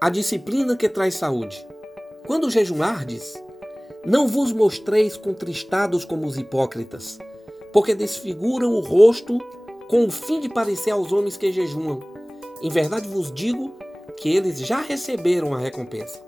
a disciplina que traz saúde. Quando jejuardes, não vos mostreis contristados como os hipócritas, porque desfiguram o rosto com o fim de parecer aos homens que jejuam. Em verdade vos digo que eles já receberam a recompensa.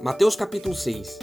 Mateus capítulo 6.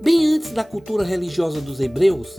Bem antes da cultura religiosa dos hebreus,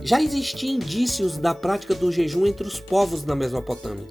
já existiam indícios da prática do jejum entre os povos na Mesopotâmia.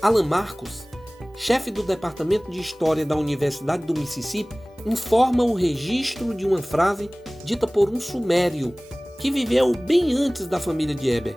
Alan Marcos, chefe do Departamento de História da Universidade do Mississippi, informa o registro de uma frase dita por um sumério que viveu bem antes da família de Eber,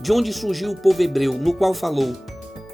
de onde surgiu o povo hebreu, no qual falou: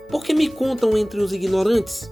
Por que me contam entre os ignorantes?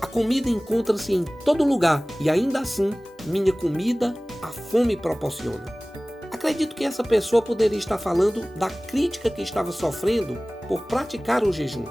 A comida encontra-se em todo lugar e ainda assim minha comida a fome proporciona. Acredito que essa pessoa poderia estar falando da crítica que estava sofrendo por praticar o jejum.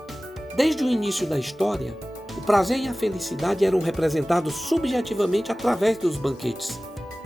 Desde o início da história, o prazer e a felicidade eram representados subjetivamente através dos banquetes.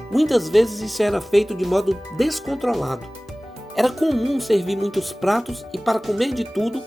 Muitas vezes isso era feito de modo descontrolado. Era comum servir muitos pratos e, para comer de tudo,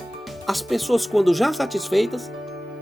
as pessoas, quando já satisfeitas,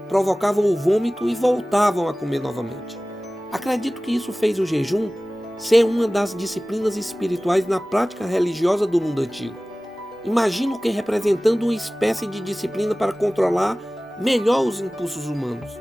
provocavam o vômito e voltavam a comer novamente. Acredito que isso fez o jejum ser uma das disciplinas espirituais na prática religiosa do mundo antigo. Imagino que representando uma espécie de disciplina para controlar melhor os impulsos humanos.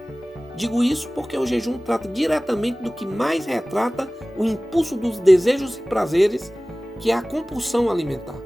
Digo isso porque o jejum trata diretamente do que mais retrata o impulso dos desejos e prazeres, que é a compulsão alimentar.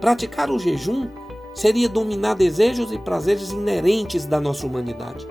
Praticar o jejum seria dominar desejos e prazeres inerentes da nossa humanidade,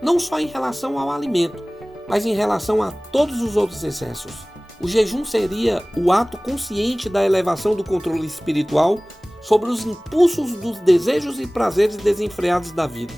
não só em relação ao alimento, mas em relação a todos os outros excessos. O jejum seria o ato consciente da elevação do controle espiritual sobre os impulsos dos desejos e prazeres desenfreados da vida.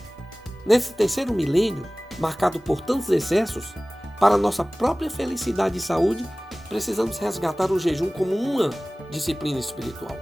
Nesse terceiro milênio, marcado por tantos excessos, para nossa própria felicidade e saúde, precisamos resgatar o jejum como uma disciplina espiritual.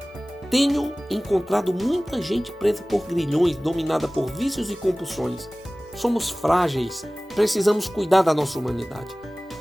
Tenho encontrado muita gente presa por grilhões, dominada por vícios e compulsões. Somos frágeis, precisamos cuidar da nossa humanidade.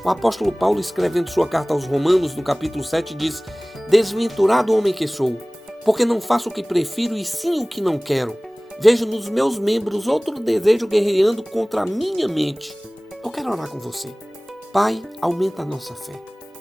O apóstolo Paulo, escrevendo sua carta aos Romanos, no capítulo 7, diz: Desventurado homem que sou, porque não faço o que prefiro e sim o que não quero Vejo nos meus membros outro desejo guerreando contra a minha mente. Eu quero orar com você. Pai, aumenta a nossa fé,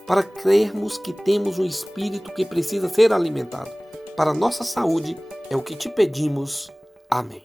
para crermos que temos um espírito que precisa ser alimentado. Para nossa saúde, é o que te pedimos. Amém.